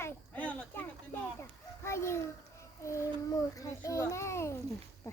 này Mấy là chà, cái cái chà, nọ. chà. thôi dừng ừ, một cái chưa? e này ไป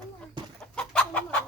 Đúng rồi. Đúng rồi.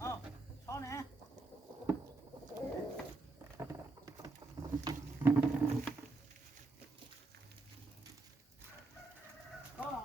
เอาช้อนนะช้อนเหรอ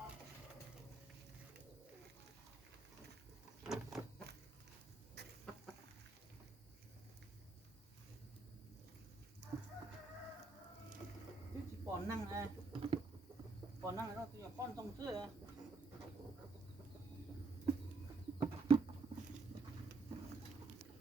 ก่อนนั่งเลยก่อนนั่งแล้วต้องป้อนต้องเสื้อ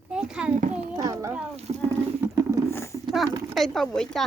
ได้ขันไปเยังเราอะไก่ตัวบุ๋ยจ้า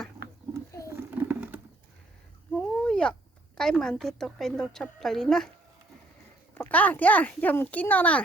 โอ้ยไก่มันที่ตัวไก่ตัวชับไปดีนะปากกาเที่ยยำกินเอานา